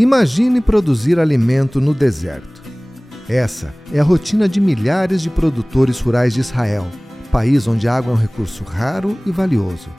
Imagine produzir alimento no deserto. Essa é a rotina de milhares de produtores rurais de Israel, país onde a água é um recurso raro e valioso.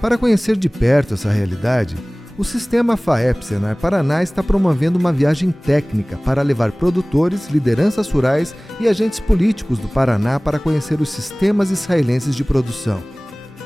Para conhecer de perto essa realidade, o sistema FAEP Senar Paraná está promovendo uma viagem técnica para levar produtores, lideranças rurais e agentes políticos do Paraná para conhecer os sistemas israelenses de produção.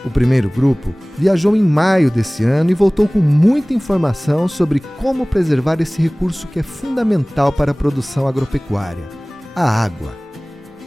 O primeiro grupo viajou em maio desse ano e voltou com muita informação sobre como preservar esse recurso que é fundamental para a produção agropecuária: a água.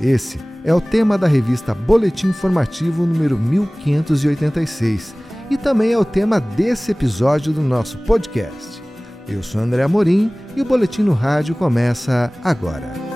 Esse é o tema da revista Boletim Informativo número 1586 e também é o tema desse episódio do nosso podcast. Eu sou André Amorim e o Boletim no Rádio começa agora.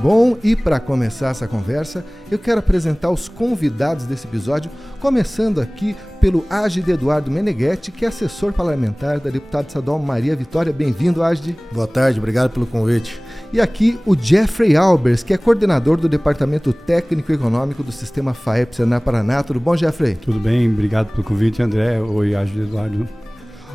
Bom, e para começar essa conversa, eu quero apresentar os convidados desse episódio, começando aqui pelo Agide Eduardo Meneghetti, que é assessor parlamentar da deputada estadual Maria Vitória. Bem-vindo, Agide. Boa tarde, obrigado pelo convite. E aqui o Jeffrey Albers, que é coordenador do Departamento Técnico e Econômico do Sistema FAEP Senar Paraná. Tudo bom, Jeffrey? Tudo bem, obrigado pelo convite, André. Oi, Agide Eduardo.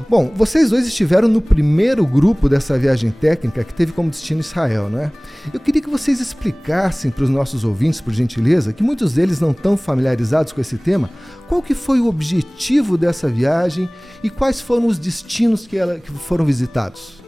Bom, vocês dois estiveram no primeiro grupo dessa viagem técnica que teve como destino Israel, não é? Eu queria que vocês explicassem para os nossos ouvintes, por gentileza, que muitos deles não estão familiarizados com esse tema, qual que foi o objetivo dessa viagem e quais foram os destinos que, ela, que foram visitados.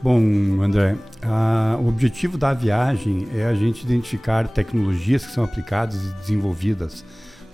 Bom, André, a, o objetivo da viagem é a gente identificar tecnologias que são aplicadas e desenvolvidas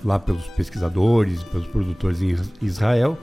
lá pelos pesquisadores, pelos produtores em Israel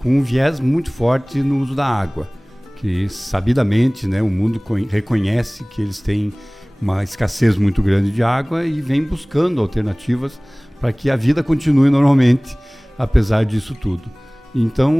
com um viés muito forte no uso da água, que sabidamente né, o mundo reconhece que eles têm uma escassez muito grande de água e vem buscando alternativas para que a vida continue normalmente, apesar disso tudo. Então,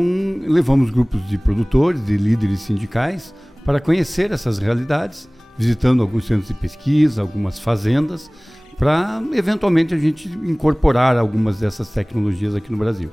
levamos grupos de produtores, de líderes sindicais, para conhecer essas realidades, visitando alguns centros de pesquisa, algumas fazendas, para eventualmente a gente incorporar algumas dessas tecnologias aqui no Brasil.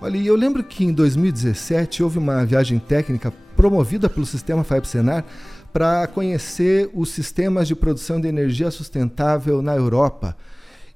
Olha, eu lembro que em 2017 houve uma viagem técnica promovida pelo sistema FAEP Senar para conhecer os sistemas de produção de energia sustentável na Europa.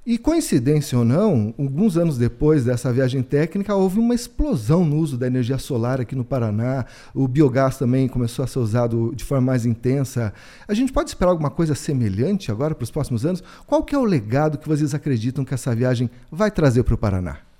E coincidência ou não, alguns anos depois dessa viagem técnica, houve uma explosão no uso da energia solar aqui no Paraná. O biogás também começou a ser usado de forma mais intensa. A gente pode esperar alguma coisa semelhante agora para os próximos anos? Qual que é o legado que vocês acreditam que essa viagem vai trazer para o Paraná?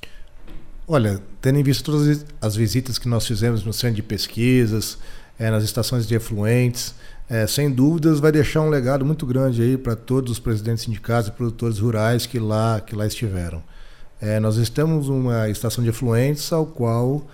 Olha, tendo em vista todas as visitas que nós fizemos no centro de pesquisas, é, nas estações de efluentes, é, sem dúvidas vai deixar um legado muito grande aí para todos os presidentes sindicatos e produtores rurais que lá, que lá estiveram. É, nós estamos uma estação de efluentes ao qual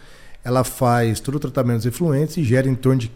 ela faz todo o tratamento dos efluentes e gera em torno de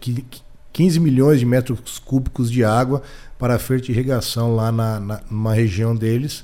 15 milhões de metros cúbicos de água para a fertirrigação lá na, na, numa região deles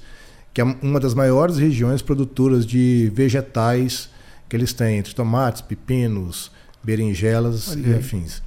que é uma das maiores regiões produtoras de vegetais que eles têm, entre tomates, pepinos, berinjelas e afins.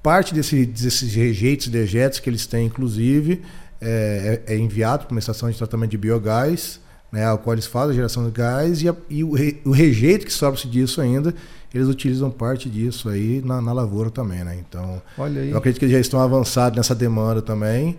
Parte desse, desses rejeitos, dejetos que eles têm, inclusive, é, é, é enviado para uma estação de tratamento de biogás, né, ao qual eles fazem a geração de gás, e, a, e o, re, o, rejeito que sobra-se disso ainda, eles utilizam parte disso aí na, na lavoura também. Né? Então, eu acredito que eles já estão avançados nessa demanda também,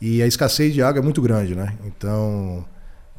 e a escassez de água é muito grande. Né? Então,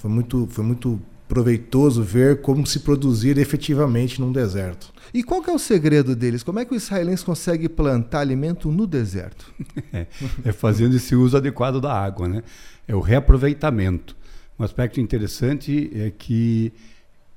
foi muito, foi muito proveitoso ver como se produzir efetivamente num deserto. E qual é o segredo deles? Como é que o israelense consegue plantar alimento no deserto? É, é fazendo esse uso adequado da água, né? É o reaproveitamento. Um aspecto interessante é que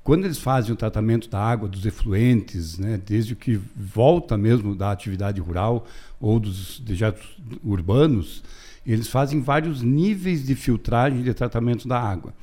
quando eles fazem o tratamento da água, dos efluentes, né, desde o que volta mesmo da atividade rural ou dos dejetos urbanos, eles fazem vários níveis de filtragem e de tratamento da água.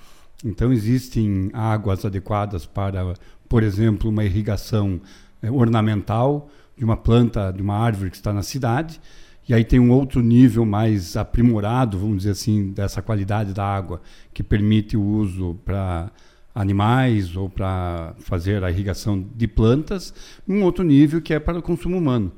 Então, existem águas adequadas para, por exemplo, uma irrigação é, ornamental de uma planta, de uma árvore que está na cidade. E aí tem um outro nível mais aprimorado, vamos dizer assim, dessa qualidade da água, que permite o uso para animais ou para fazer a irrigação de plantas. Um outro nível que é para o consumo humano.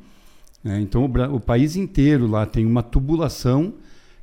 É, então, o, o país inteiro lá tem uma tubulação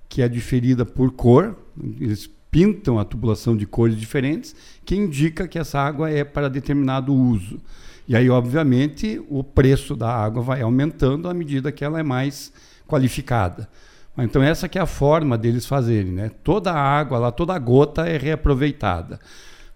que é diferida por cor. Eles pintam a tubulação de cores diferentes, que indica que essa água é para determinado uso. E aí, obviamente, o preço da água vai aumentando à medida que ela é mais qualificada. Então essa que é a forma deles fazerem, né? Toda a água lá, toda a gota é reaproveitada.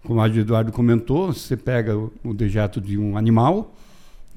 como o Eduardo comentou, você pega o dejeto de um animal,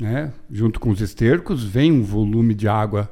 né, junto com os estercos, vem um volume de água,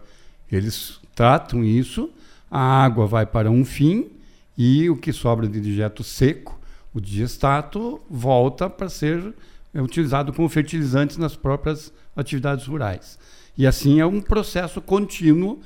eles tratam isso, a água vai para um fim e o que sobra de dejeto seco, o digestato, volta para ser utilizado como fertilizante nas próprias atividades rurais. E assim é um processo contínuo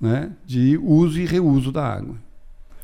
né, de uso e reuso da água.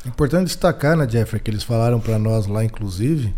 É importante destacar, né, Jeffrey, que eles falaram para nós lá, inclusive,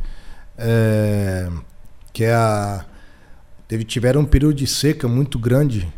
é, que é a, teve, tiveram um período de seca muito grande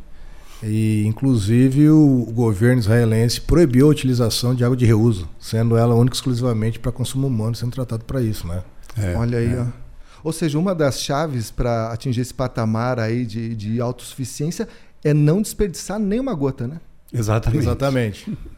e, inclusive, o, governo israelense proibiu a utilização de água de reuso, sendo ela única exclusivamente para consumo humano, sendo tratado para isso, né? É, Olha aí, é. ó. Ou seja, uma das chaves para atingir esse patamar aí de, de autossuficiência é não desperdiçar nenhuma gota, né? Exatamente. Exatamente.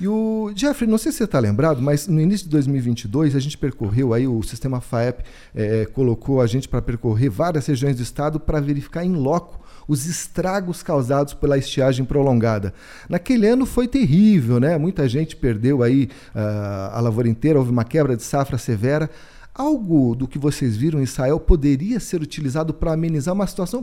E o Jeffrey, não sei se você está lembrado, mas no início de 2022 a gente percorreu aí o sistema FAEP é, colocou a gente para percorrer várias regiões do estado para verificar em loco os estragos causados pela estiagem prolongada. Naquele ano foi terrível, né? Muita gente perdeu aí uh, a lavoura inteira, houve uma quebra de safra severa. Algo do que vocês viram em Israel poderia ser utilizado para amenizar uma situação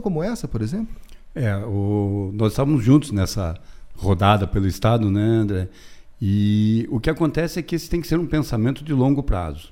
como essa, por exemplo? É, o, nós estávamos juntos nessa rodada pelo Estado, né, André? E o que acontece é que esse tem que ser um pensamento de longo prazo.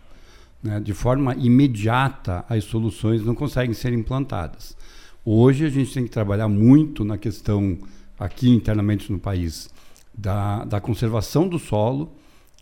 Né? De forma imediata, as soluções não conseguem ser implantadas. Hoje a gente tem que trabalhar muito na questão, aqui internamente no país, da, da conservação do solo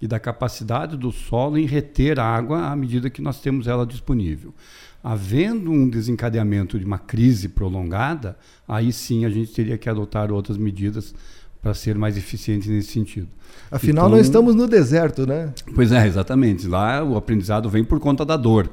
e da capacidade do solo em reter água à medida que nós temos ela disponível. Havendo um desencadeamento de uma crise prolongada, aí sim a gente teria que adotar outras medidas para ser mais eficiente nesse sentido. Afinal, então, nós estamos no deserto, né? Pois é, exatamente. Lá o aprendizado vem por conta da dor.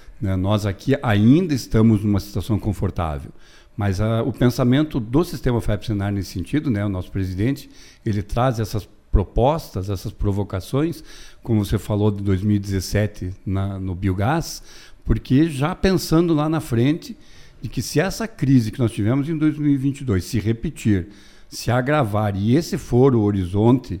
Né? Nós aqui ainda estamos numa situação confortável. Mas a, o pensamento do sistema FEP-Senar nesse sentido, né, o nosso presidente, ele traz essas propostas, essas provocações, como você falou de 2017 na, no biogás, porque já pensando lá na frente de que se essa crise que nós tivemos em 2022 se repetir se agravar e esse for o horizonte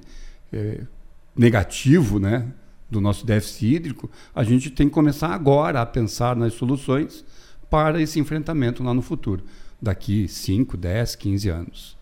é, negativo né, do nosso déficit hídrico, a gente tem que começar agora a pensar nas soluções para esse enfrentamento lá no futuro, daqui 5, 10, 15 anos.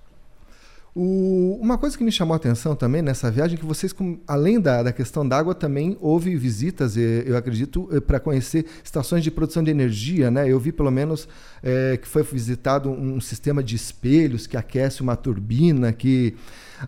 O, uma coisa que me chamou a atenção também nessa viagem é que vocês, além da, da questão da água, também houve visitas, eu acredito, eh, para conhecer estações de produção de energia. Né? Eu vi pelo menos é, que foi visitado um sistema de espelhos que aquece uma turbina, que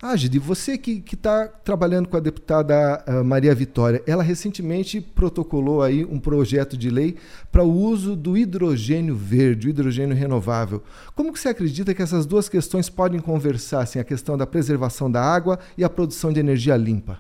ah, Gide, você que está trabalhando com a deputada uh, Maria Vitória, ela recentemente protocolou aí um projeto de lei para o uso do hidrogênio verde, o hidrogênio renovável. Como que você acredita que essas duas questões podem conversar, assim, a questão da preservação da água e a produção de energia limpa?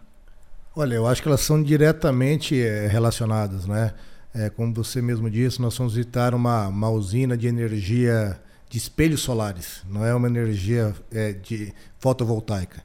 Olha, eu acho que elas são diretamente é, relacionadas, né? É, como você mesmo disse, nós vamos visitar uma, uma usina de energia de espelhos solares, não é uma energia é, de fotovoltaica.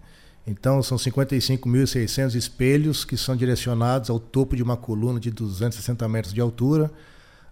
Então são 55.600 espelhos que são direcionados ao topo de uma coluna de 260 metros de altura,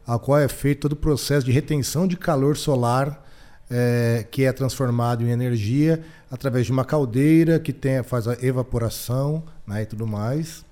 a qual é feito todo o processo de retenção de calor solar é, que é transformado em energia através de uma caldeira que tem, faz a evaporação né, e tudo mais.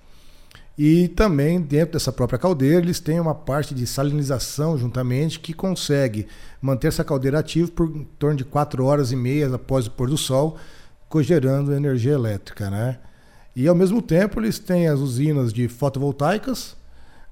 E também dentro dessa própria caldeira eles têm uma parte de salinização juntamente que consegue manter essa caldeira ativa por em torno de 4 horas e meia após o pôr do sol, cogerando energia elétrica, né? E ao mesmo tempo eles têm as usinas de fotovoltaicas,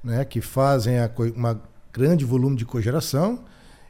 né, que fazem a, uma grande volume de cogeração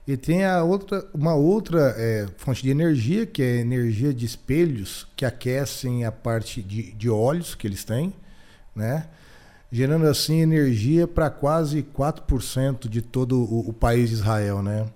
e tem a outra, uma outra é, fonte de energia que é energia de espelhos que aquecem a parte de, de óleos que eles têm, né? Gerando assim energia para quase 4% de todo o, o, país de Israel, né?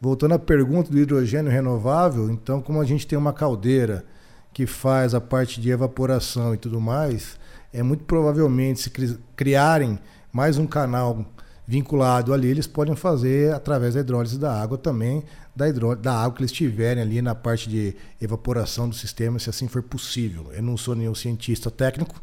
Voltando à pergunta do hidrogênio renovável, então como a gente tem uma caldeira que faz a parte de evaporação e tudo mais, é muito provavelmente se criarem mais um canal vinculado ali, eles podem fazer através da hidrólise da água também, da, da água que eles tiverem ali na parte de evaporação do sistema, se assim for possível. Eu não sou nenhum cientista técnico,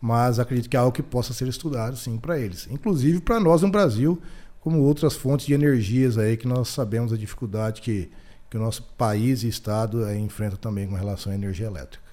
mas acredito que é algo que possa ser estudado sim para eles, inclusive para nós no Brasil, como outras fontes de energias aí que nós sabemos a dificuldade que, que o nosso país e estado é, enfrenta também com relação à energia elétrica.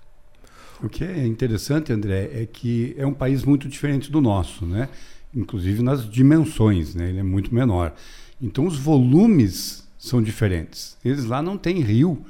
O que é interessante, André, é que é um país muito diferente do nosso, né? inclusive nas dimensões, né? ele é muito menor. Então os volumes são diferentes. Eles lá não têm rio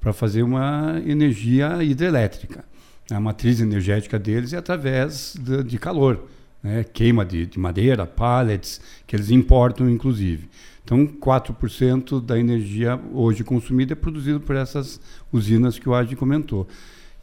para fazer uma energia hidrelétrica. A matriz energética deles é através de, de calor, né? queima de, de madeira, pallets, que eles importam inclusive. Então, 4% da energia hoje consumida é produzida por essas usinas que o Adi comentou.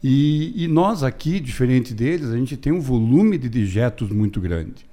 E, e, nós aqui, diferente deles, a gente tem um volume de dejetos muito grande.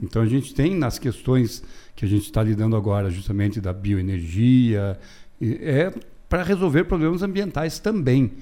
Então, a gente tem nas questões que a gente está lidando agora, justamente da bioenergia, é para resolver problemas ambientais também.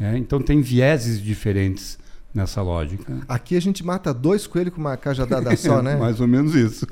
É, então, tem vieses diferentes nessa lógica. Aqui a gente mata dois coelhos com uma cajadada só, né? Mais ou menos isso.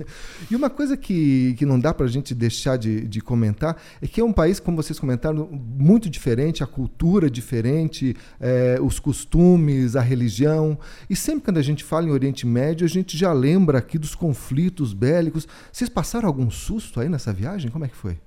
e uma coisa que, que não dá para a gente deixar de, de comentar é que é um país, como vocês comentaram, muito diferente, a cultura é diferente, é, os costumes, a religião. E sempre quando a gente fala em Oriente Médio, a gente já lembra aqui dos conflitos bélicos. Vocês passaram algum susto aí nessa viagem? Como é que foi?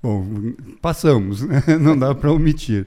Bom, passamos, né? não dá para omitir.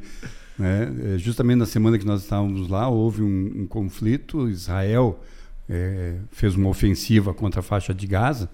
Né? É, justamente na semana que nós estávamos lá, houve um, um conflito. Israel é, fez uma ofensiva contra a faixa de Gaza,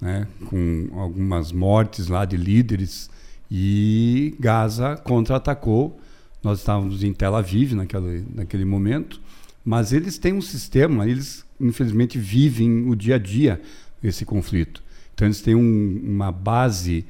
né? com algumas mortes lá de líderes, e Gaza contra-atacou. Nós estávamos em Tel Aviv naquele, naquele momento, mas eles têm um sistema, eles infelizmente vivem o dia a dia esse conflito. Então eles têm um, uma base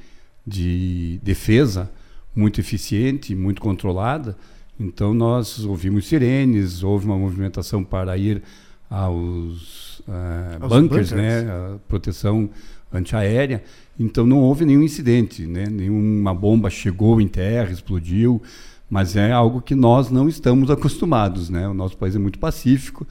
de defesa muito eficiente, muito controlada. Então nós ouvimos sirenes, houve uma movimentação para ir aos, uh, bunkers, bunkers, né, a proteção antiaérea. Então não houve nenhum incidente, né, nenhuma bomba chegou em terra, explodiu, mas é algo que nós não estamos acostumados, né? O nosso país é muito pacífico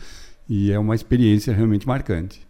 e é uma experiência realmente marcante.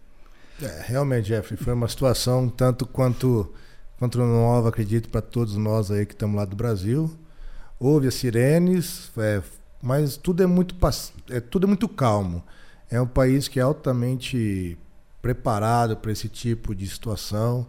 É, realmente, Jeffrey, foi uma situação tanto quanto Contra Nova, acredito, para todos nós aí que estamos lá do Brasil. Houve as sirenes, é, mas tudo é muito é, tudo é muito calmo. É um país que é altamente preparado para esse tipo de situação.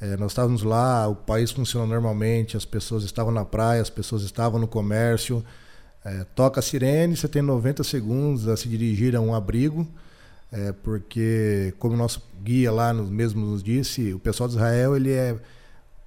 É, nós estávamos lá, o país funciona normalmente, as pessoas estavam na praia, as pessoas estavam no comércio. É, toca a sirene, você tem 90 segundos a se dirigir a um abrigo, é, porque, como o nosso guia lá no, mesmo nos disse, o pessoal de Israel ele é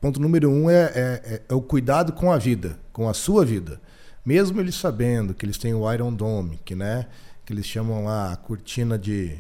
Ponto número um é, é, é, o cuidado com a vida, com a sua vida. Mesmo eles sabendo que eles têm o Iron Dome, que, né, que eles chamam lá a cortina de,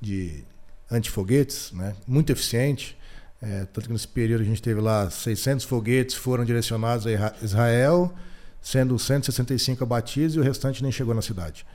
de antifoguetes, né, muito eficiente. É, tanto que nesse período a gente teve lá 600 foguetes foram direcionados a Israel, sendo 165 abatidos e o restante nem chegou na cidade.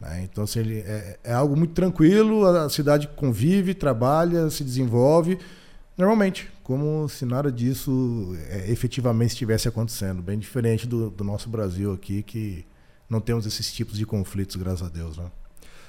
Né? Então, assim, ele é, é, algo muito tranquilo, a cidade convive, trabalha, se desenvolve normalmente, como se nada disso é, efetivamente estivesse acontecendo. Bem diferente do, do, nosso Brasil aqui, que não temos esses tipos de conflitos, graças a Deus. Né?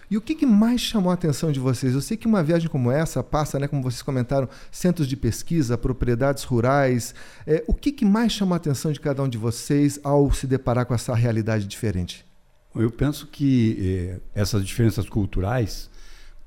E o que, que, mais chamou a atenção de vocês? Eu sei que uma viagem como essa passa, né, como vocês comentaram, centros de pesquisa, propriedades rurais. É, o que, que mais chamou a atenção de cada um de vocês ao se deparar com essa realidade diferente? Eu penso que eh, essas diferenças culturais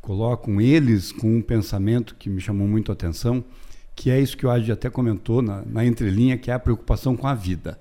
colocam eles com um pensamento que me chamou muito a atenção, que é isso que o Adi até comentou na, na entrelinha, que é a preocupação com a vida.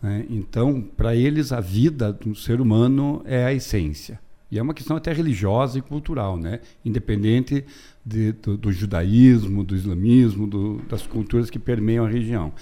Né? Então, para eles, a vida do ser humano é a essência. E é uma questão até religiosa e cultural, né? independente de, do, do, judaísmo, do islamismo, do, das culturas que permeiam a região.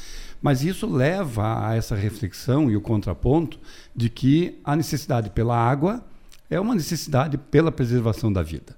Mas isso leva a essa reflexão e o contraponto de que a necessidade pela água é uma necessidade pela preservação da vida.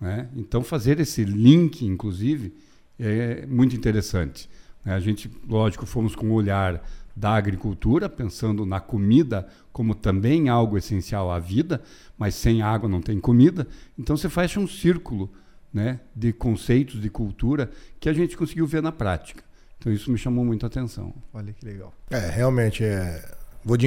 Né? Então, fazer esse link, inclusive, é muito interessante. Né? A gente, lógico, fomos com o olhar da agricultura, pensando na comida como também algo essencial à vida, mas sem água não tem comida. Então você faz um círculo né, de conceitos, de cultura, que a gente conseguiu ver na prática. Então isso me chamou muito a atenção. Olha que legal. É, realmente, é, vou de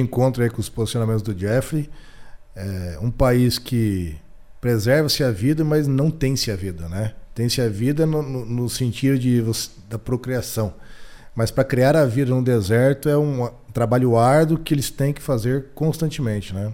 encontro aí com os posicionamentos do Jeffrey. É um país que preserva-se a vida, mas não tem-se a vida, né? Tem-se a vida no, no, no sentido de, da procriação. Mas para criar a vida no deserto é um trabalho árduo que eles têm que fazer constantemente, né?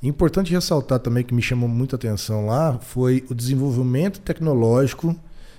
Importante ressaltar também que me chamou muita atenção lá foi o desenvolvimento tecnológico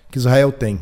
que Israel tem.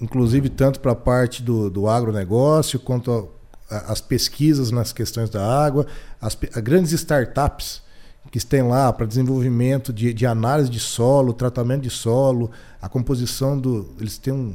Inclusive tanto para a parte do, do agronegócio quanto a, a, as pesquisas nas questões da água, as, as grandes startups que tem lá para desenvolvimento de, de, análise de solo, tratamento de solo, a composição do. Eles têm um.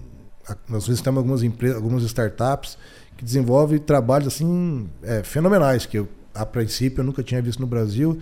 Nós vezes temos algumas empresas, algumas startups que desenvolvem trabalhos assim é, fenomenais, que eu, a princípio eu nunca tinha visto no Brasil.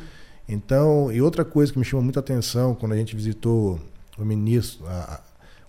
Então, e outra coisa que me chamou muita atenção quando a gente visitou o ministro, a,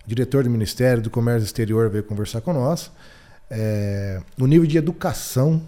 o diretor do Ministério do Comércio Exterior veio conversar com nós, é, o nível de educação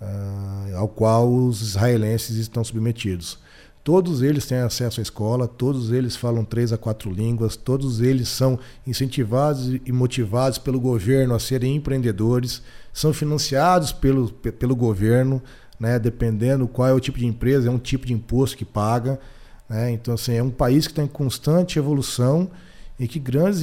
uh, ao qual os israelenses estão submetidos. Todos eles têm acesso à escola, todos eles falam três a quatro línguas, todos eles são incentivados e motivados pelo governo a serem empreendedores, são financiados pelo, pelo governo, né, dependendo qual é o tipo de empresa, é um tipo de imposto que paga. Né, então, assim, é um país que está em constante evolução e que grandes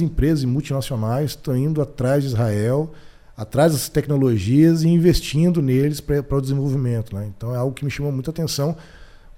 empresas multinacionais estão indo atrás de Israel atrás dessas tecnologias e investindo neles para o desenvolvimento. Né? Então é algo que me chamou muita atenção,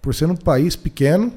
por ser um país pequeno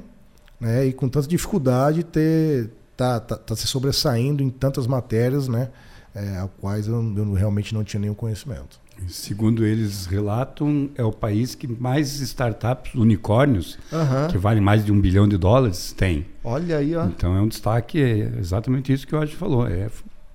né, e com tanta dificuldade ter tá, tá, tá se sobressaindo em tantas matérias, né, é, a quais eu, eu, realmente não tinha nenhum conhecimento. Segundo eles relatam, é o país que mais startups, unicórnios, uhum. que valem mais de um bilhão de dólares, tem. Olha aí, ó. Então é um destaque, é exatamente isso que o Adi falou. É,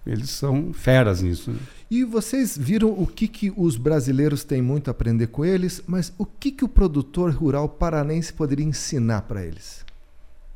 eles são feras nisso. Né? E vocês viram o que, que os brasileiros têm muito a aprender com eles, mas o que, que o produtor rural paranense poderia ensinar para eles?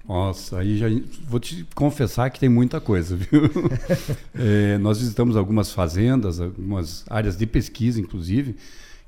Nossa, aí já vou te confessar que tem muita coisa, viu? é, nós visitamos algumas fazendas, algumas áreas de pesquisa, inclusive,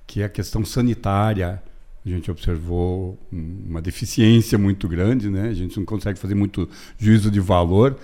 que é a questão sanitária. A gente observou uma deficiência muito grande, né? A gente não consegue fazer muito juízo de valor,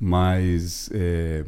mas é,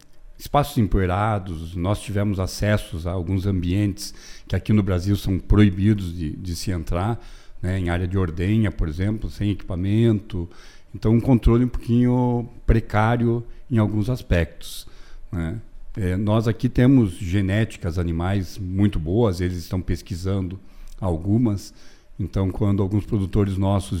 espaços empoeirados, nós tivemos acessos a alguns ambientes que aqui no Brasil são proibidos de, de se entrar, né, em área de ordenha, por exemplo, sem equipamento. Então, um controle um pouquinho precário em alguns aspectos. Né? É, nós aqui temos genéticas animais muito boas, eles estão pesquisando algumas. Então, quando alguns produtores nossos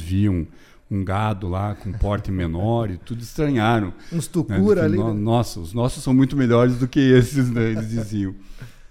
viam um gado lá com porte menor e tudo estranharam. Uns tucura né? ali. No, né? Nossa, os nossos são muito melhores do que esses, né? eles diziam.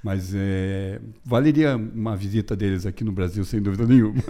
Mas é, valeria uma visita deles aqui no Brasil, sem dúvida nenhuma.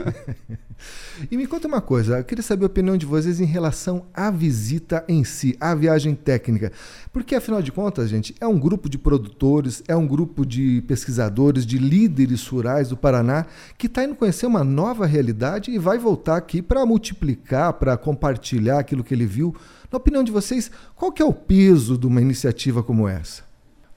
e me conta uma coisa, eu queria saber a opinião de vocês em relação à visita em si, à viagem técnica. Porque, afinal de contas, gente, é um grupo de produtores, é um grupo de pesquisadores, de líderes rurais do Paraná, que está indo conhecer uma nova realidade e vai voltar aqui para multiplicar, para compartilhar aquilo que ele viu. Na opinião de vocês, qual que é o peso de uma iniciativa como essa?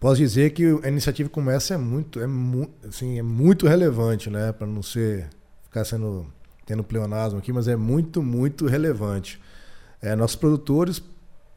Posso dizer que a iniciativa como essa é muito, é, mu assim, é muito relevante, né? Para não ser ficar sendo tendo pleonasmo aqui, mas é muito, muito relevante. É, nossos produtores,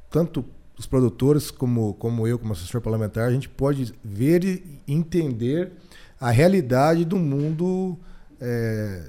tanto os produtores como, como eu, como assessor parlamentar, a gente pode ver e entender a realidade do mundo é,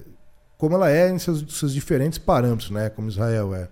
como ela é em seus, seus, diferentes parâmetros, né? Como Israel é.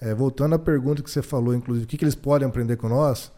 é. Voltando à pergunta que você falou, inclusive, o que, que eles podem aprender com nós?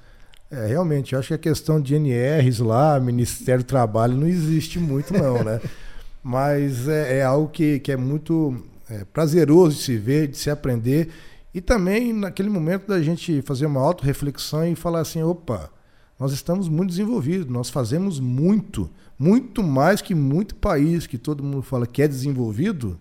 É, realmente, eu acho que a questão de NRs lá, Ministério do Trabalho, não existe muito, não, né? Mas é, é algo que, que é muito é, prazeroso de se ver, de se aprender. E também naquele momento da gente fazer uma auto-reflexão e falar assim: opa, nós estamos muito desenvolvidos, nós fazemos muito, muito mais que muito país que todo mundo fala que é desenvolvido,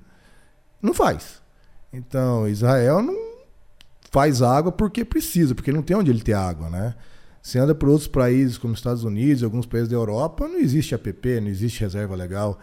não faz. Então, Israel não faz água porque precisa, porque não tem onde ele ter água, né? Você anda por outros países, como Estados Unidos, alguns países da Europa, não existe APP, não existe reserva legal,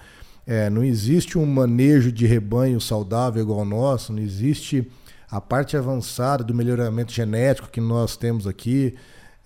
é, não existe um manejo de rebanho saudável igual ao nosso, não existe a parte avançada do melhoramento genético que nós temos aqui,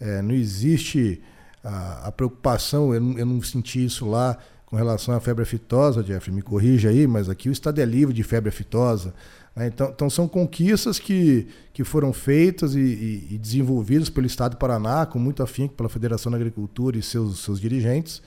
é, não existe a, a preocupação, eu não, eu não senti isso lá com relação à febre aftosa, Jeffrey, me corrija aí, mas aqui o estado é livre de febre aftosa. Né? Então, então, são conquistas que, que foram feitas e, e, e, desenvolvidas pelo Estado do Paraná, com muito afinco pela Federação da Agricultura e seus, seus dirigentes,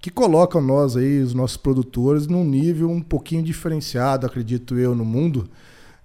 que colocam nós aí, os nossos produtores, num nível um pouquinho diferenciado, acredito eu, no mundo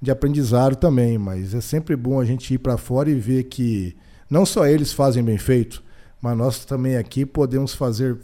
de aprendizado também. Mas é sempre bom a gente ir para fora e ver que não só eles fazem bem feito, mas nós também aqui podemos fazer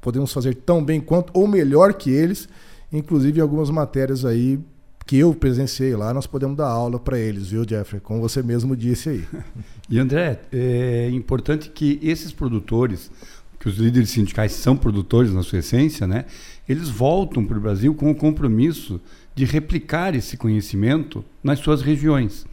podemos fazer tão bem quanto ou melhor que eles, inclusive algumas matérias aí que eu presenciei lá, nós podemos dar aula para eles, viu, Jeffrey? Como você mesmo disse aí. E André, é importante que esses produtores que os líderes sindicais são produtores na sua essência, né? Eles voltam para o Brasil com o compromisso de replicar esse conhecimento nas suas regiões.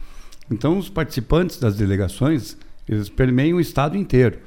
Então, os participantes das delegações, eles permeiam o estado inteiro.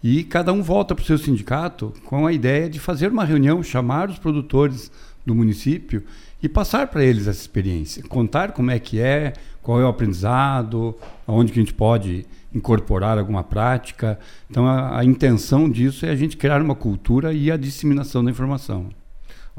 E cada um volta para o seu sindicato com a ideia de fazer uma reunião, chamar os produtores do município e passar para eles essa experiência, contar como é que é, qual é o aprendizado, aonde que a gente pode incorporar alguma prática. Então a, a intenção disso é a gente criar uma cultura e a disseminação da informação.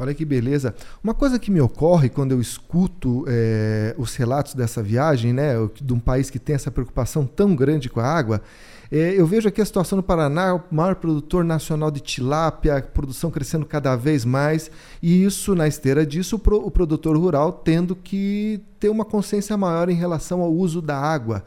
Olha que beleza. Uma coisa que me ocorre quando eu escuto é, os relatos dessa viagem, né, de um país que tem essa preocupação tão grande com a água, é, eu vejo aqui a situação no Paraná, o maior produtor nacional de tilápia, a produção crescendo cada vez mais, e isso, na esteira disso, o, pro, o produtor rural tendo que ter uma consciência maior em relação ao uso da água.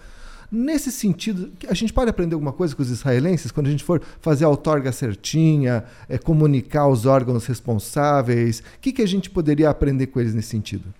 Nesse sentido, a gente pode aprender alguma coisa com os israelenses quando a gente for fazer a outorga certinha, é, comunicar os órgãos responsáveis? O que, que a gente poderia aprender com eles nesse sentido?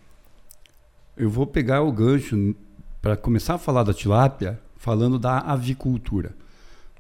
Eu vou pegar o gancho para começar a falar da tilápia falando da avicultura.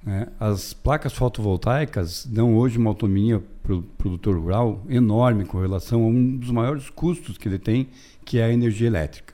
Né? As placas fotovoltaicas dão hoje uma autonomia para o produtor rural enorme com relação a um dos maiores custos que ele tem, que é a energia elétrica.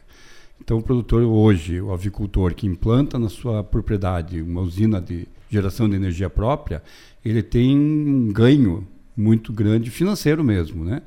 Então, o produtor hoje, o avicultor que implanta na sua propriedade uma usina de geração de energia própria, ele tem um ganho muito grande financeiro mesmo, né?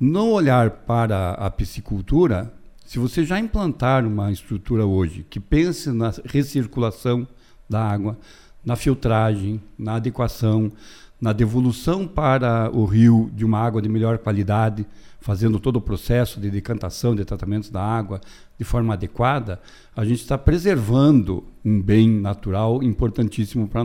No olhar para a piscicultura, se você já implantar uma estrutura hoje que pense na recirculação da água, na filtragem, na adequação, na devolução para o rio de uma água de melhor qualidade, fazendo todo o processo de decantação, de tratamento da água de forma adequada, a gente está preservando um bem natural importantíssimo para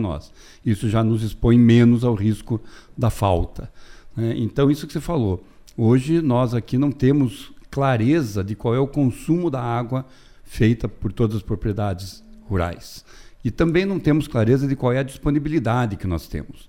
nós. Isso já nos expõe menos ao risco da falta. Né? Então, isso que você falou. Hoje, nós aqui não temos clareza de qual é o consumo da água feita por todas as propriedades rurais. E também não temos clareza de qual é a disponibilidade que nós temos.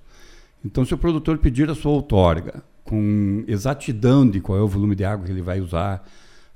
Então, se o produtor pedir a sua outorga com exatidão de qual é o volume de água que ele vai usar,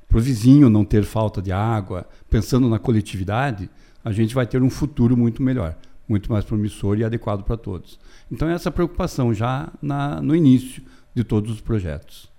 para o vizinho não ter falta de água, pensando na coletividade, a gente vai ter um futuro muito melhor, muito mais promissor e adequado para todos. Então, essa preocupação já na, no início de todos os projetos.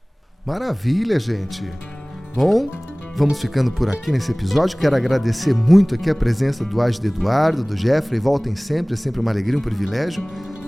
Maravilha, gente! Bom, vamos ficando por aqui nesse episódio. Quero agradecer muito aqui a presença do Agde Eduardo, do Jeffrey. Voltem sempre, é sempre uma alegria, um privilégio.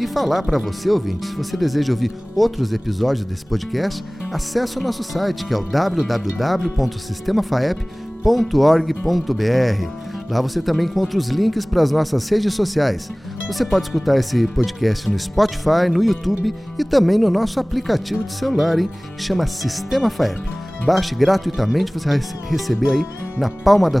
E falar para você, ouvinte, se você deseja ouvir outros episódios desse podcast, acesse o nosso site, que é o www.sistemafaep.org.br. Lá você também encontra os links para as nossas redes sociais. Você pode escutar esse podcast no Spotify, no YouTube e também no nosso aplicativo de celular, hein? que chama Sistema FAEP. Baixe gratuitamente, você vai receber aí na palma da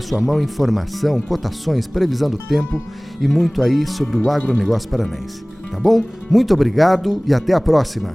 sua mão informação, cotações, previsão do tempo e muito aí sobre o agronegócio paranaense. Tá bom? Muito obrigado e até a próxima!